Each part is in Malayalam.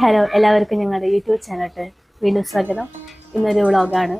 ഹലോ എല്ലാവർക്കും ഞങ്ങളുടെ യൂട്യൂബ് ചാനലിട്ട് വീണ്ടും സ്വാഗതം. ഇന്നൊരു വ്ളോഗാണ്.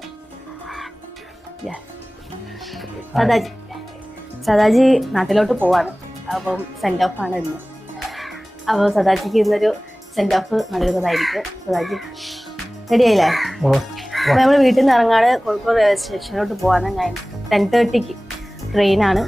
സദാജി സദാജി നാട്ടിലോട്ട് പോവാണ്. അപ്പം സെൻഡ് ഓഫ് ആണ് ഇന്ന്. അപ്പോൾ സദാജിക്ക് ഇന്നൊരു സെൻഡ് ഓഫ് നൽകുന്നതായിരിക്കും സദാജി റെഡി ആയില്ലേ? അപ്പോൾ നമ്മൾ വീട്ടിൽ നിന്ന് ഇറങ്ങാണ്. കോഴിക്കോട് റെയിൽവേ സ്റ്റേഷനിലോട്ട് പോവാണ്. ഞാൻ ടെൻ തേർട്ടിക്ക് ട്രെയിനാണ്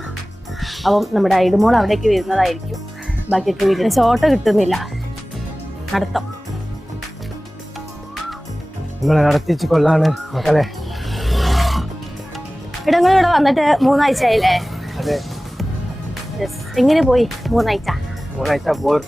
അപ്പം നമ്മുടെ ഐഡുമോൾ അവിടേക്ക് വരുന്നതായിരിക്കും. ബാക്കിയൊക്കെ വീട്ടിൽ ഓട്ടോ കിട്ടുന്നില്ല. നടത്തം. നമ്മളെ നടത്തിച്ച് കൊള്ളാണ് മക്കളെ. ഇടങ്ങൾ ഇവിടെ വന്നിട്ട് മൂന്നാഴ്ച ആയില്ലേ അതെ. എങ്ങനെ പോയി മൂന്നാഴ്ച? മൂന്നാഴ്ച പോർ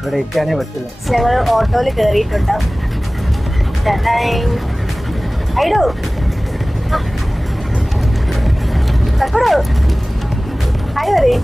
ഇവിടെ ഇരിക്കാനേ പറ്റില്ല ഞങ്ങൾ ഓട്ടോയിൽ കയറിയിട്ടുണ്ട്. ഐഡു തക്കടു. ഹായ് പറയ്.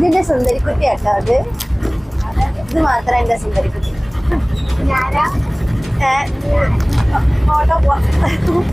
ഇതിന്റെ സുന്ദരിക്കുട്ടി കേട്ടോ അത്. ഇത് മാത്രം എന്റെ സുന്ദരിക്കുട്ടി.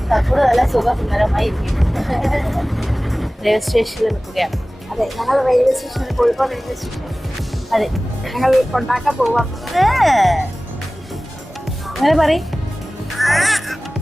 തക്കടു നല്ല സുഖസുന്ദരമായി റെയിൽവേ സ്റ്റേഷനിൽ നിൽക്കുകയാണ്. അതെ ഞങ്ങൾ റെയിൽവേ സ്റ്റേഷനിൽ കോഴിക്കോട് റെയിൽവേ സ്റ്റേഷൻ അതെ. ഞങ്ങൾ കൊണ്ടാക്കാൻ പോവാം. അങ്ങനെ പറയും.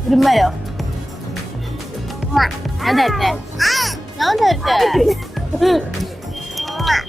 ഉരുമ്മയോ? ഞാൻ തരട്ടെ ഞാൻ തരട്ടെ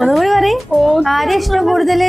ഒന്നുകൂടി പറയും. ആരെ ഇഷ്ടം കൂടുതൽ?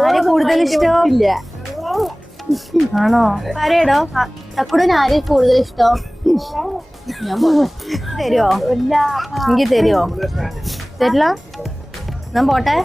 ആരെ കൂടുതൽ ഇഷ്ടം? ഇല്ല ആണോ? പറയടോ. തക്കുടിന് ആരെ കൂടുതൽ ഇഷ്ടം. തരുവോ? എനിക്ക് തരുവോ? തരില്ല? ഞാൻ പോട്ടെ.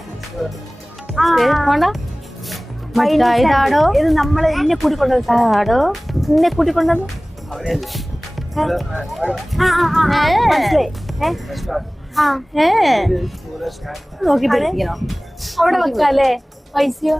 പോണ്ട. മിഠായി താടോ ഇത് നമ്മൾ എന്നെ കൂടി കൊണ്ടുപോയി താടോ എന്നെ ആ മനസ്സിലായി. ഏ? ആ. ഏ. നോക്കി പിടിക്കണോ അവിടെ വെക്കാല്ലേ? പൈസയോ?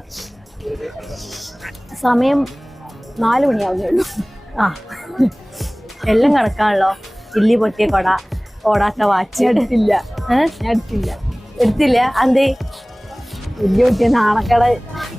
സമയം നാല് മണിയാവുന്നേ ഉള്ളൂ. ആ. എല്ലാം കണക്കാണല്ലോ. ഇല്ലി പൊട്ടിയ കൊട ഓടാത്ത വാച്ച്. എടുത്തില്ല എടുത്തില്ല എടുത്തില്ല. അന്തേ ഇല്ലി പൊട്ടിയ നാണക്കട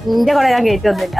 നിന്റെ കൊട ഞാൻ കേട്ടൊന്നുമില്ല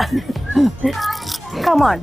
കമോൺ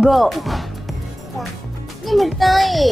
ഗോ മിഠായി.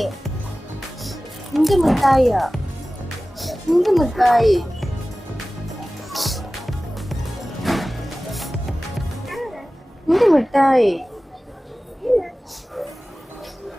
എന്ത് മിഠായിയാ എന്ത് മിഠായി എന്ത് മിഠായി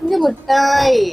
എന്ത് മിഠായി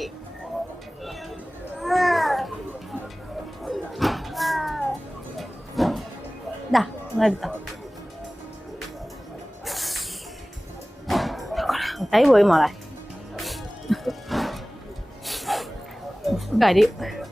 ദാ ഇങ്ങ് എടുത്തോ മിഠായി പോയി മോളെ കരി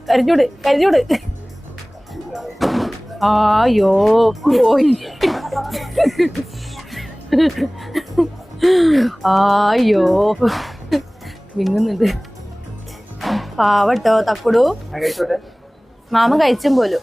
കരിച്ചൂട് കരിച്ചൂട് ആയോ പോയി. ആയോ. വിങ്ങുന്നുണ്ട് പാവട്ടോ തക്കുടു. മാമ കഴിച്ചും പോലും.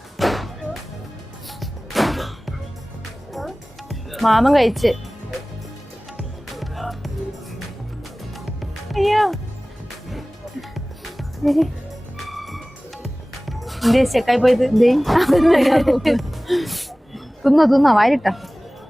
മാമൻ കഴിച്ച്. അയ്യോ. എന്തേ ചെക്കായി പോയത്. തിന്ന തിന്ന വാരിട്ട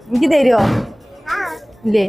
എനിക്ക് തരുമോ ഇല്ലേ?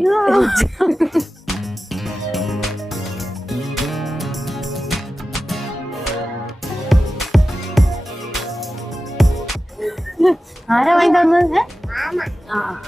ആരാ വാങ്ങി തന്നത്?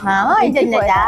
മാമ വാങ്ങിച്ചല്ലാ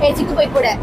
ചേച്ചിക്ക് പോയിക്കൂടെ?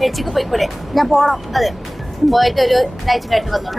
ചേച്ചിക്ക് പോയിക്കൂടെ? ഞാൻ പോണം. അതെ. പോയിട്ട് ഒരു ഒരാഴ്ച കഴിഞ്ഞിട്ട് വന്നോളൂ.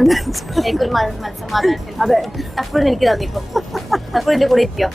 എനിക്കൊരു മന- മനസ്സമാധാനത്തിൽ അതെ. തക്കുടിന് എനിക്ക് തന്നിപ്പോ എന്റെ കൂടെ ഇരിക്കോ?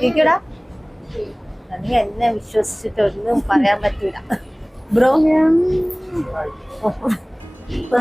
ഇരിക്കടാ. നീ എന്നെ വിശ്വസിച്ചിട്ട് ഒന്നും പറയാൻ പറ്റൂല. ബ്രോ.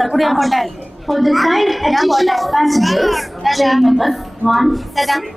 കൂടി ഞാൻ പോട്ടെ? ഞാൻ the kind attention of passengers, train number one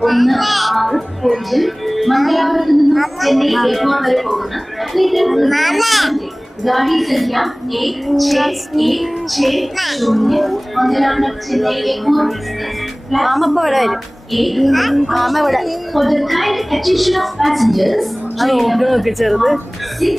ഒന്ന് ആറ് പൂജ്യം മംഗലാപുരത്ത് നിന്നും ചെന്നൈ എഗ്മോർ വരെ പോകുന്ന ഗാഡി സംഖ്യ एक छः एक छः शून्य മംഗലാപുരം ചെന്നൈ എഗ്മോർ മാമ ഇപ്പൊ ഇവിടെ വരും एक മാമ ഇവിടെ For the kind attention of passengers, അത് നോക്കി നോക്കി ചെറുത് six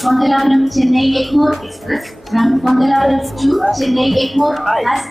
Kondalavram Chennai Egmore Express from Kondalavram to Chennai Egmore has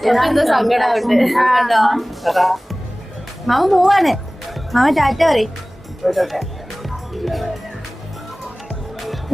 മാമ പോവാണ്. മാമ ടാറ്റ പറയും.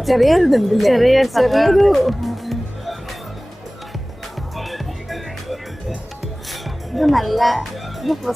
ചെറിയൊരു ചെറിയൊരു ചെറിയൊരു ഇത് നല്ല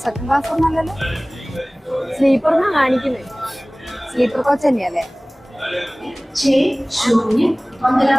സെക്കൻഡ് ക്ലാസ് ഒന്നല്ലല്ലോ? സ്ലീപ്പറിനാണ് കാണിക്കുന്നത് സ്ലീപ്പർ കോച്ച് തന്നെയല്ലേ?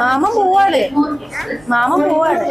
മാമ പോവാണ്. മാമ പോവാണ്.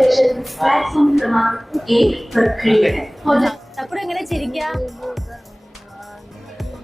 തപ്പുട എങ്ങനെ ചിരിക്ക?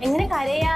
എങ്ങനെ കരയാ?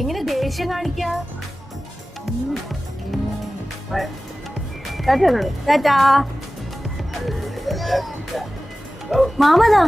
എങ്ങനെ ദേഷ്യം കാണിക്ക? മാമതാ?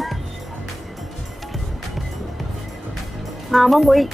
മാമൻ പോയി.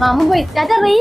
മാമൻ പോയി. ടാറ്റ റീ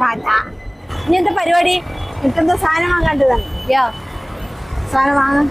ടാറ്റാ ഇനി എന്താ പരിപാടി? എനിക്കെന്തോ സാധനം വാങ്ങാണ്ട് തന്നെ യാ. സാധനം വാങ്ങാൻ.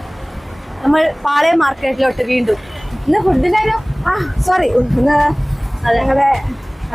നമ്മൾ പാളയം മാർക്കറ്റിലോട്ട് വീണ്ടും. ഇന്ന് ഫുഡിന്റെ ആ സോറി ഇന്ന് ഞങ്ങളുടെ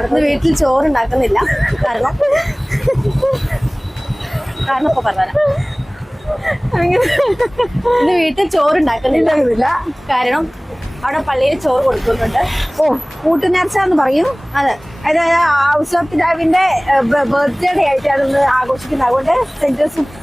ഇന്ന് വീട്ടിൽ ചോറ് ഉണ്ടാക്കുന്നില്ല കാരണം കാരണം ഇപ്പൊ പറഞ്ഞുതരാം. ഇന്ന് വീട്ടിൽ ചോറ് ഉണ്ടാക്കുന്നില്ല കാരണം അവിടെ പള്ളിയിൽ ചോറ് കൊടുക്കുന്നുണ്ട്. ഓ. കൂട്ടുനേർച്ച എന്ന് പറയും. അതെ. അതായത് ഔസഫ് പിതാവിന്റെ ബർത്ത്ഡേ ആയിട്ടാണ് അതൊന്ന് ആഘോഷിക്കുന്നത്. അതുകൊണ്ട് സെന്റ് ജോസഫ്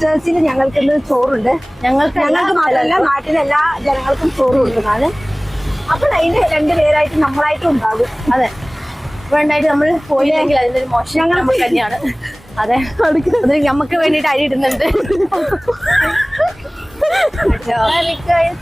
ചേർച്ചിൽ ഞങ്ങൾക്ക് ഇന്ന് ചോറുണ്ട്. ഞങ്ങൾക്ക് ഞങ്ങൾക്ക് മാത്രമല്ല നാട്ടിലെ എല്ലാ ജനങ്ങൾക്കും ചോറ് കൊടുക്കുന്നതാണ്. അപ്പൊ അതിന് രണ്ട് പേരായിട്ട് നമ്മളായിട്ടും ഉണ്ടാകും. അതെ. വേണ്ടായിട്ട് നമ്മൾ പോയില്ലെങ്കിൽ അതിന്റെ ഒരു മോശം ഞങ്ങൾ തന്നെയാണ്. അതെ. അത് നമുക്ക് വേണ്ടിട്ട് അരി ഇടുന്നുണ്ട്.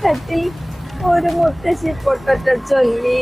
തട്ടി ഒരു മുത്തശ്ശി പൊട്ടറ്റ ചൊല്ലി.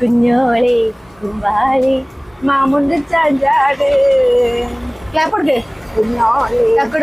കുഞ്ഞോളെ കുമ്പാളി മാമുണ്ട് ചാഞ്ചാട്. ക്ലാപ്പ് കൊടുക്ക്. കുഞ്ഞോളെ ക്ലാപ്പ്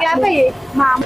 ക്ലാപ്പ് ചെയ്യേ മാമ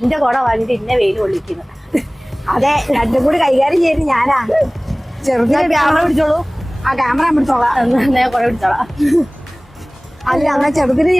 എന്റെ കുട വന്നിട്ട് ഇന്നെ വെയിൽ കൊള്ളിക്കുന്നു. അതെ രണ്ടും കൂടി കൈകാര്യം ചെയ്ത് ഞാനാ. ചെറുതായിട്ട് ക്യാമറ പിടിച്ചോളൂ. ആ ക്യാമറ പിടിച്ചോളാം. കുറെ പിടിച്ചോളാം. അല്ല എന്നാ ചെറുതിന്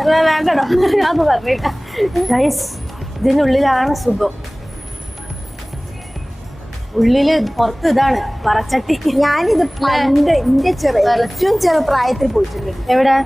എന്നാ വേണ്ടടോ? ഞാൻ പറഞ്ഞില്ല. ഗൈസ് ഇതിനുള്ളിലാണ് സുഖം. ഉള്ളിൽ പുറത്ത് ഇതാണ് വറച്ചട്ടി. ഞാനിത് പണ്ട് എന്റെ ചെറിയ ഏറ്റവും ചെറു പ്രായത്തിൽ പോയിട്ടുണ്ട്. എവിടെ?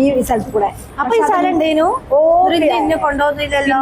ഈ സ്ഥലത്ത് കൂടെ. അപ്പൊ ഈ സ്ഥലം ഉണ്ടേനു? ഓ, എന്നെ കൊണ്ടുപോകുന്നില്ലല്ലോ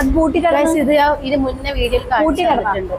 അത് കൂട്ടി Guys, ഇത് ഞാൻ ഇത് മുന്നേ വീഡിയോയിൽ. കാണിച്ചിട്ടുണ്ട്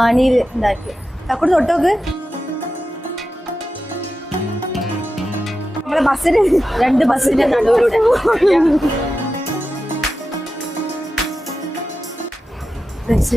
ആണിയിൽ ഉണ്ടാക്കി തക്കൂട് തൊട്ടോക്ക്. നമ്മുടെ ബസ്സിന് രണ്ട് ബസ്സിന്റെ നടുവിലൂടെ.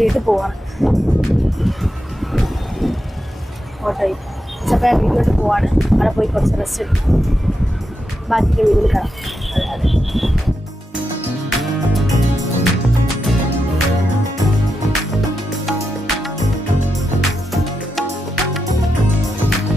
വീട്ടിൽ പോവാണ്. ഓട്ടോയിൽ വീട്ടിലോട്ട് പോവാണ്. അവിടെ പോയി കുറച്ച് റെസ്റ്റ് എടുക്കും. ബാക്കിയുടെ വീട്ടിൽ കാണാം